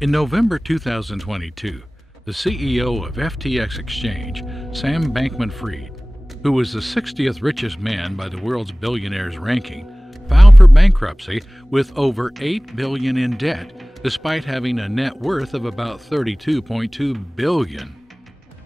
In November 2022, the CEO of FTX Exchange, Sam Bankman Fried, who was the 60th richest man by the world's billionaires ranking, filed for bankruptcy with over 8 billion in debt despite having a net worth of about 32.2 billion.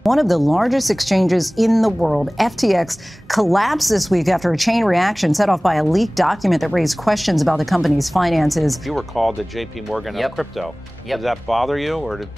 One of the largest exchanges in the world, FTX, collapsed this week after a chain reaction set off by a leaked document that raised questions about the company's finances. If you were called to JP Morgan Yep. of crypto. Yep. Did that bother you or did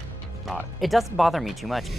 not? It doesn't bother me too much.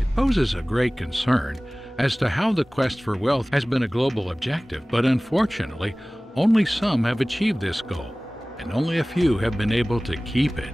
It poses a great concern as to how the quest for wealth has been a global objective, but unfortunately, only some have achieved this goal, and only a few have been able to keep it.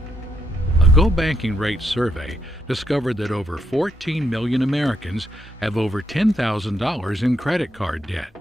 Go Banking Rate survey discovered that over 14 million Americans have over $10,000 in credit card debt.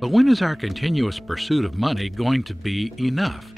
But when is our continuous pursuit of money going to be enough?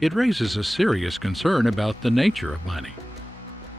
It raises a serious concern about the nature of money.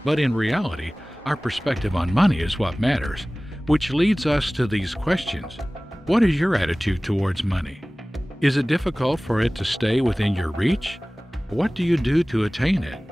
But in reality, our perspective on money is what matters, which leads us to these questions. What is your attitude towards money? Is it difficult for it to stay within your reach? What do you do to attain it?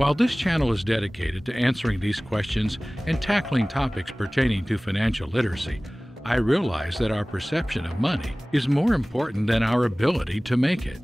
While this channel is dedicated to answering these questions and tackling topics pertaining to financial literacy, I realize that our perception of money is more important than our ability to make it.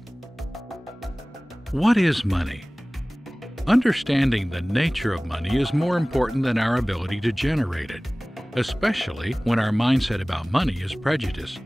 What is money? Understanding the nature of money is more important than our ability to generate it, especially when our mindset about money is prejudiced.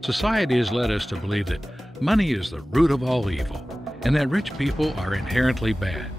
Society has led us to believe that money is the root of all evil and that rich people are inherently bad.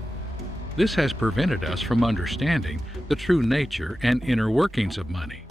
This has prevented us from understanding the true nature and inner workings of money.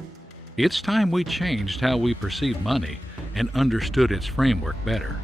It's time we changed how we perceive money and understood its framework better.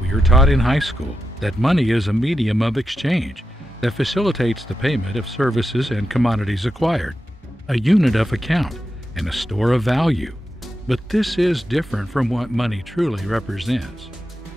We are taught in high school that money is a medium of exchange that facilitates the payment of services and commodities acquired, a unit of account, and a store of value. But this is different from what money truly represents.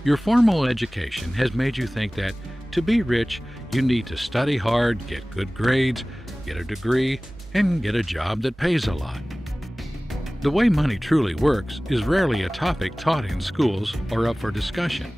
Your formal education has made you think that to be rich, you need to study hard, get good grades, get a degree, and get a job that pays a lot. The way money truly works is rarely a topic taught in schools or up for discussion.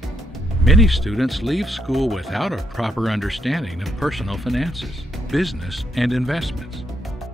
Many students leave school without a proper understanding of personal finances, business, and investments.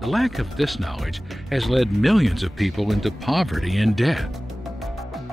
The lack of this knowledge has led millions of people into poverty and debt.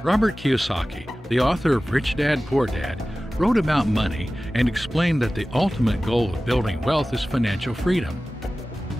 Robert Kiyosaki, the author of Rich Dad Poor Dad, wrote about money and explained that the ultimate goal of building wealth is financial freedom.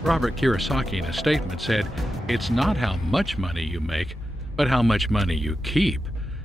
Robert Kiyosaki, in a statement, said, It's not how much money you make, but how much money you keep,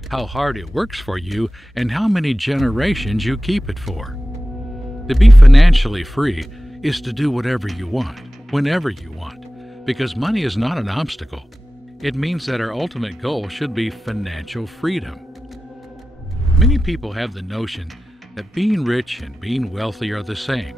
how hard it works for you, and how many generations you keep it for. To be financially free is to do whatever you want, whenever you want, because money is not an obstacle. It means that our ultimate goal should be financial freedom. Many people have the notion that being rich and being wealthy are the same,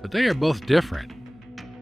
but they are both different.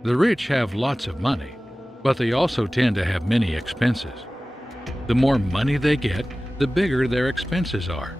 The rich have lots of money, but they also tend to have many expenses. The more money they get, the bigger their expenses are.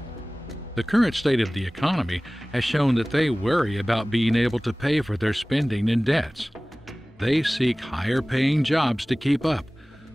The current state of the economy has shown that they worry about being able to pay for their spending and debts. They seek higher paying jobs to keep up,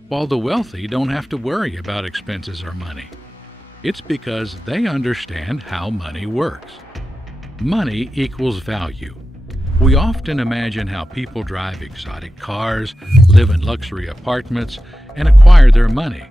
while the wealthy don't have to worry about expenses or money. It's because they understand how money works. Money equals value. We often imagine how people drive exotic cars, live in luxury apartments, and acquire their money.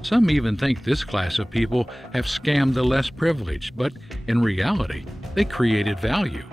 Some even think this class of people have scammed the less privileged, but in reality, they created value.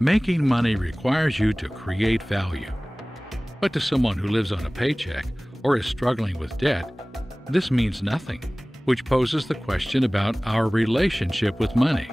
Making money requires you to create value. But to someone who lives on a paycheck or is struggling with debt, this means nothing, which poses the question about our relationship with money.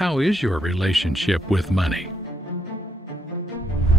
How is your relationship with money?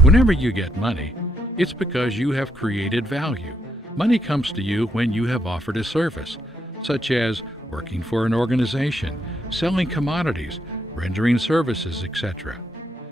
Whenever you get money, it's because you have created value. Money comes to you when you have offered a service, such as working for an organization, selling commodities, rendering services, etc.,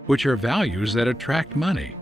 which are values that attract money.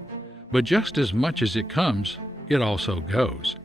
But just as much as it comes, it also goes.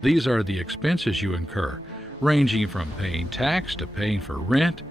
These are the expenses you incur, ranging from paying tax to paying for rent,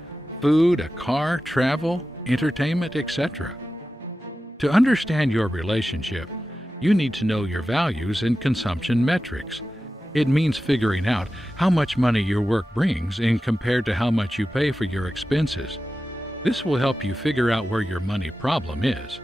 food, a car, travel, entertainment, etc. To understand your relationship, you need to know your values and consumption metrics. It means figuring out how much money your work brings in compared to how much you pay for your expenses. This will help you figure out where your money problem is.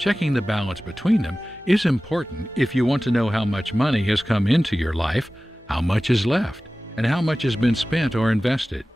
Checking the balance between them is important if you want to know how much money has come into your life, how much is left, and how much has been spent or invested.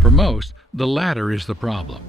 For most, the latter is the problem.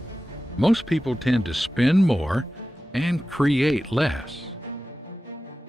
Most people tend to spend more and create less.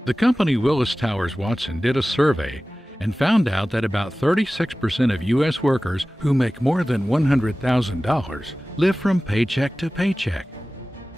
The company Willis Towers Watson did a survey and found out that about 36% of U.S. workers who make more than $100,000 live from paycheck to paycheck.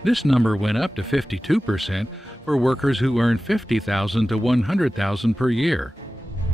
This number went up to 52% for workers who earn 50,000 to 100,000 per year.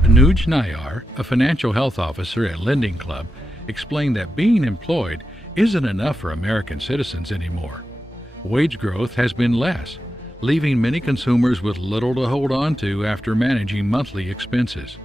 Anuj Nayar, a financial health officer at Lending Club, explained that being employed isn't enough for American citizens anymore. Wage growth has been less, leaving many consumers with little to hold on to after managing monthly expenses.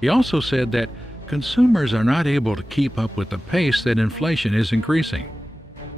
He also said that consumers are not able to keep up with the pace that inflation is increasing.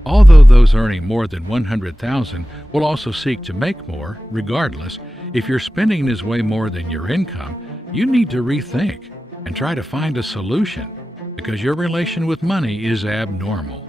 Although those earning more than 100,000 will also seek to make more, regardless, if your spending is way more than your income, you need to rethink and try to find a solution because your relation with money is abnormal.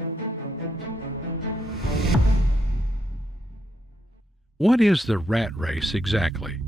What is the rat race exactly?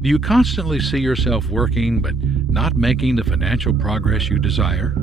Do you constantly see yourself working but not making the financial progress you desire?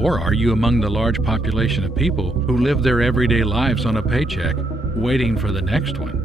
Or are you among the large population of people who live their everyday lives on a paycheck, waiting for the next one?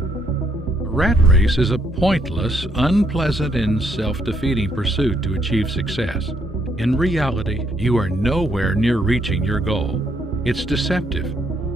Rat race is a pointless, unpleasant, and self defeating pursuit to achieve success. In reality, you are nowhere near reaching your goal. It's deceptive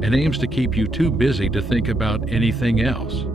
and aims to keep you too busy to think about anything else.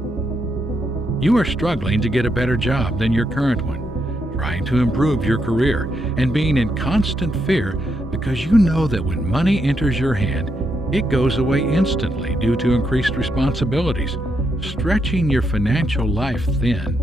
You are struggling to get a better job than your current one, trying to improve your career, and being in constant fear because you know that when money enters your hand, it goes away instantly due to increased responsibilities, stretching your financial life thin.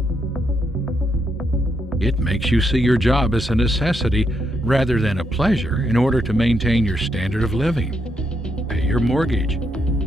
It makes you see your job as a necessity rather than a pleasure in order to maintain your standard of living. Pay your mortgage,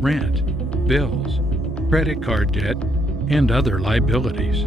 rent, bills, credit card debt, and other liabilities.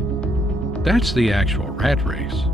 That's the actual rat race.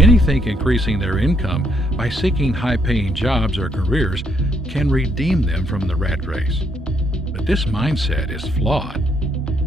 Many think increasing their income by seeking high paying jobs or careers can redeem them from the rat race. But this mindset is flawed.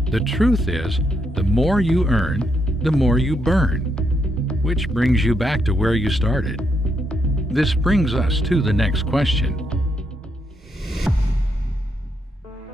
The truth is, the more you earn, the more you burn, which brings you back to where you started. This brings us to the next question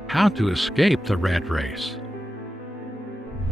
How to escape the rat race?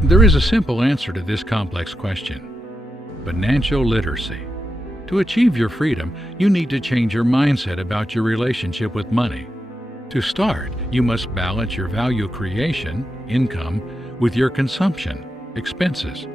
There is a simple answer to this complex question financial literacy. To achieve your freedom, you need to change your mindset about your relationship with money. To start, you must balance your value creation, income, with your consumption, expenses.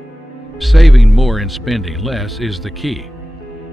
Saving more and spending less is the key.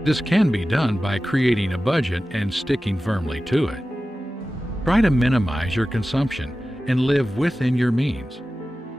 This can be done by creating a budget and sticking firmly to it. Try to minimize your consumption and live within your means.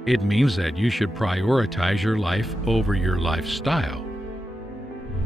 It means that you should prioritize your life over your lifestyle.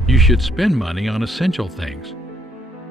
You should spend money on essential things.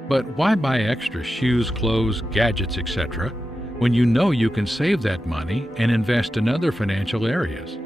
But why buy extra shoes, clothes, gadgets, etc., when you know you can save that money and invest in other financial areas?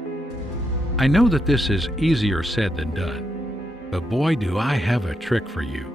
I know that this is easier said than done, but boy, do I have a trick for you.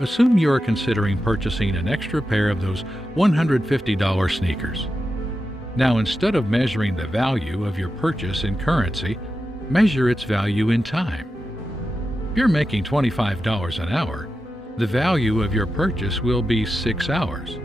Assume you are considering purchasing an extra pair of those $150 sneakers. Now, instead of measuring the value of your purchase in currency, measure its value in time. If you're making $25 an hour, the value of your purchase will be six hours.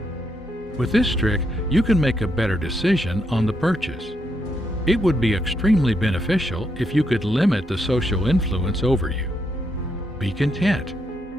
With this trick, you can make a better decision on the purchase. It would be extremely beneficial if you could limit the social influence over you. Be content.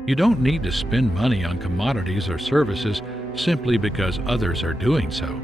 You don't need to spend money on commodities or services simply because others are doing so,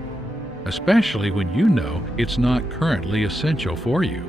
especially when you know it's not currently essential for you.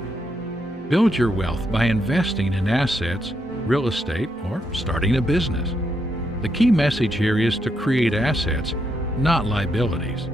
Build your wealth by investing in assets, real estate, or starting a business. The key message here is to create assets, not liabilities.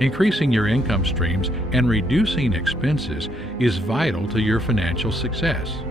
Increasing your income streams and reducing expenses is vital to your financial success.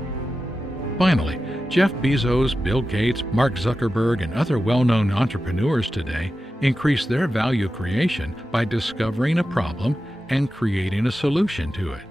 Finally, Jeff Bezos, Bill Gates, Mark Zuckerberg, and other well known entrepreneurs today increase their value creation by discovering a problem and creating a solution to it.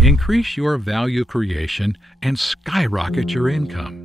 Increase your value creation, and skyrocket your income.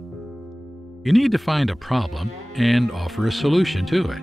You need to find a problem and offer a solution to it.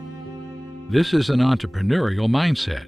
This is an entrepreneurial mindset.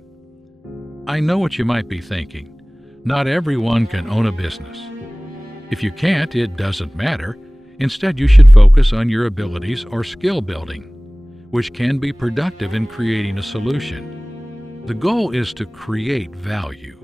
I know what you might be thinking. Not everyone can own a business. If you can't, it doesn't matter. Instead, you should focus on your abilities or skill building, which can be productive in creating a solution. The goal is to create value.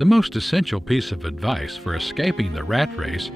The most essential piece of advice for escaping the rat race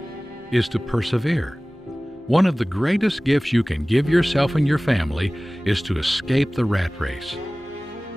is to persevere. One of the greatest gifts you can give yourself and your family is to escape the rat race.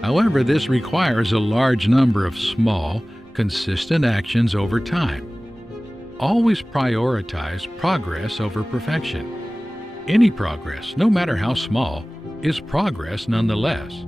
However, this requires a large number of small, consistent actions over time. Always prioritize progress over perfection. Any progress, no matter how small, is progress nonetheless.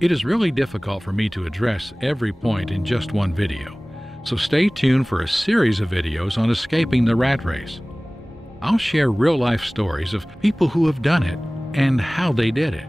It is really difficult for me to address every point in just one video, so stay tuned for a series of videos on escaping the rat race. I'll share real life stories of people who have done it and how they did it.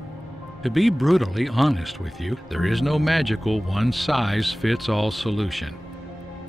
To be brutally honest with you, there is no magical one size fits all solution.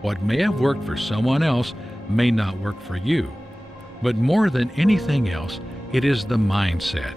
What may have worked for someone else may not work for you. But more than anything else, it is the mindset.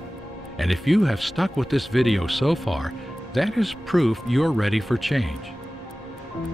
And if you have stuck with this video so far, that is proof you're ready for change.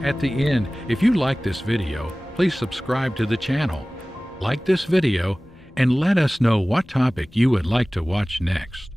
At the end, if you like this video, please subscribe to the channel like this video, and let us know what topic you would like to watch next.